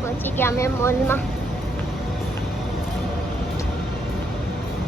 પહોંચી ગયા અમે મોલમાં.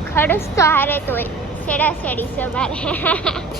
ખડસ તો હારે તોય સેડા સેડી છે મારે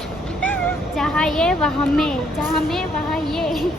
જહા યે વહા મે જહા મે વહા યે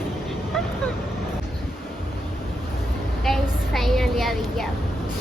ગાઈસ ફાઇનલી આવી ગયા.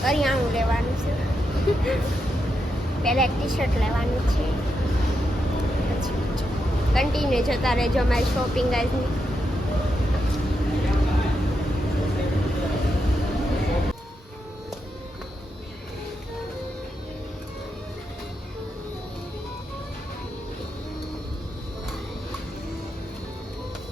કરિયાણું લેવાનું છે. પહેલાં ટી શર્ટ લેવાનું છે. પછી કન્ટિન્યુ જતા રહેજો મારી શોપિંગ આજની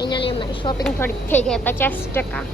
ફાઇનલી અમારી શોપિંગ થોડીક થઈ ગઈ પચાસ ટકા.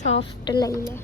સોફ્ટ લઈ લે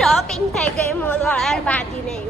શોપિંગ થઈ ગઈ મોલવાળા બાકી નહીં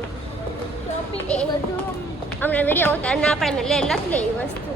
હમણાં વીડિયો ઉતાર ના પડે મેં લે લખ લે એ વસ્તુ.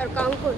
और કંકુ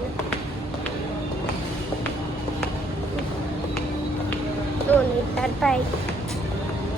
તો નહીં તાર ભાઈ.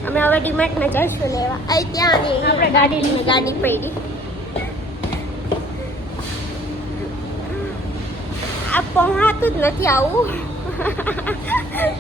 અમે હવે ડીમાર્ટમાં જઈશું લેવા અહીં ત્યાં નહીં. આપણે ગાડી લઈને ગાડી પડી. આ પહોંચાતું જ નથી આવું.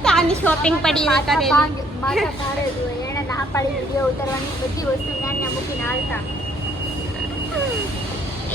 તાની શોપિંગ પડી માથા કરેલી માથા ભારે જ એને ના પાડી વિડિયો ઉતારવાની બધી વસ્તુ ત્યાં ને મૂકીને હાલતા.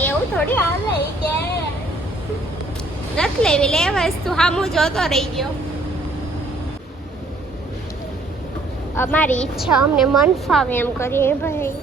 એવું થોડી હાલે કે. નથી લેવી લે વસ્તુ હા હું જોતો રહી ગયો. અમારી ઈચ્છા અમને મન ફાવે એમ કરીએ ભાઈ?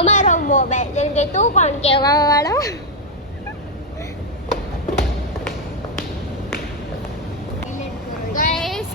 અમારો મોબાઈલ જેમ કે તું પણ કહેવા વાળો.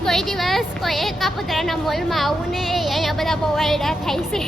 કોઈ દિવસ કોઈ એક કાપોતરાના મોલમાં આવું ને અહીંયા બધા બહુ વાયડા થાય છે.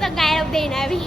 તો ગાયબ દઈને આવી.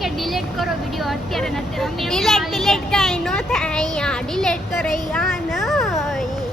કે ડિલીટ કરો વીડિયો અત્યારે ને અમે ડિલેટ આવી ન થાય અહીંયા. ડિલેટ કરે આ નહીં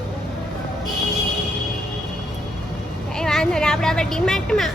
કઈ વાંધો નહીં આપણે હવે ડિમાર્ટમાં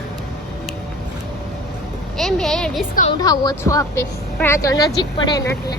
એમ બી ડિસ્કાઉન્ટ હાવ ઓછો આપીશ પણ આ તો નજીક પડે ને એટલે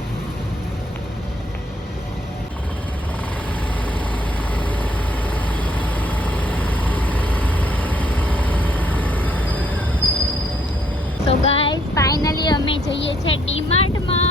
તો ગાઈસ ફાઇનલી અમે જઈએ છીએ ડીમાર્ટમાં.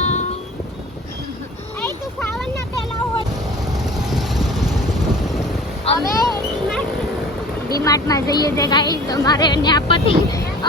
અમે ડીમાર્ટમાં જઈએ છે ગાઈસ અમારે ત્યાં પછી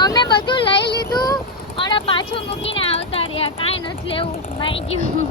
અમે બધું લઈ લીધું પણ પાછું મૂકીને આવતા રહ્યા. કાંઈ નથી લેવું. ભાઈ ગયું.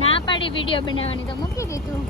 ના પાડી વીડિયો બનાવવાની તો મૂકી દીધું.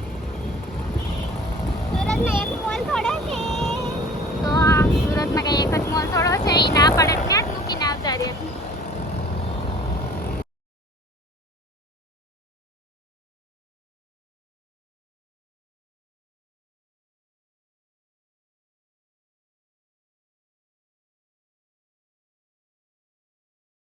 સુરતમાં એક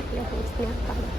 આપણે હોસ્ટને આપવાનું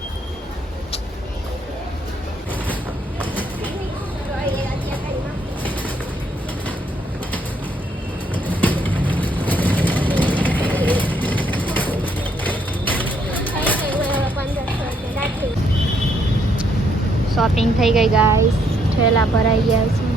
શોપિંગ થઈ ગઈ ગાઈસ થેલા ભરાઈ ગયા છે.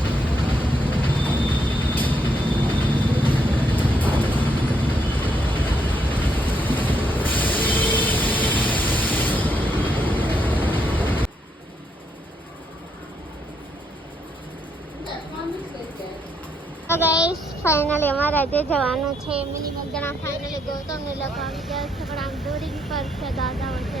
તો ગાઈસ ફાઇનલી અમારે આજે જવાનું છે. મિની મગદણા ફાઇનલી ગૌતમને લખવાનું કે છે, પણ આમ દોરી છે દાદા વચ્ચે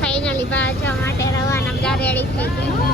ફાઇનલી બહાર જવા માટે રવાના, બધા રેડી થઈ ગયા.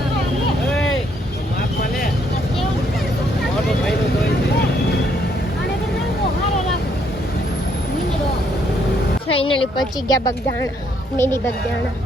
ફાઇનલી પહોંચી ગયા બગદાણા, મિની બગદાણા.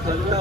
પણ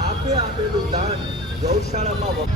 આપે આપેલું દાન ગૌશાળામાં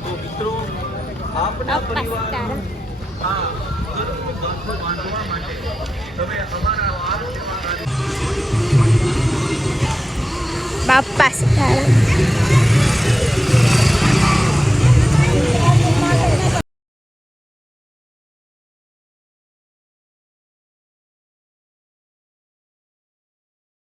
તો મિત્રો આપના પરિવાર આ ગાંઠો બાંધવા માટે તમે અમારા આ બાપા સીતારામ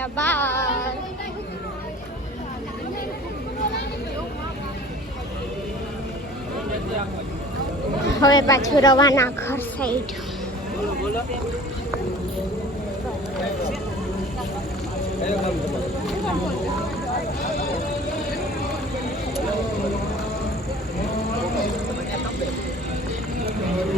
લોકો આવી ગયા બહાર હવે પાછું રવાના ઘર સાઈડ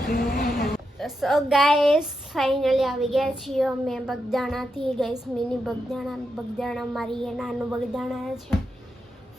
સો ગાઈસ ફાઇનલી આવી ગયા છીએ અમે બગદાણાથી. ગાઈસ મિની બગદાણા બગદાણા મારી એ નાનું બગદાણા છે.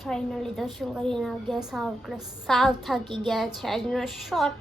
ફાઇનલી દર્શન કરીને આવી ગયા સાવ એટલે સાવ થાકી ગયા છે. આજનો શોર્ટ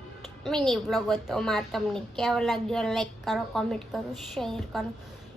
મિની બ્લોગ હતો. મારે તમને કેવો લાગ્યો લાઈક કરો કોમેન્ટ કરો શેર કરો.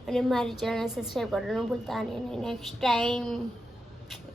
અને મારી ચેનલ સબસ્ક્રાઈબ કરવાનું ભૂલતા. નહીં નેક્સ્ટ ટાઈમ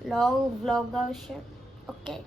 લોંગ બ્લોગ આવશે. ઓકે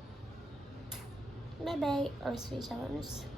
બાય બાય અર્સવી જવાનું છે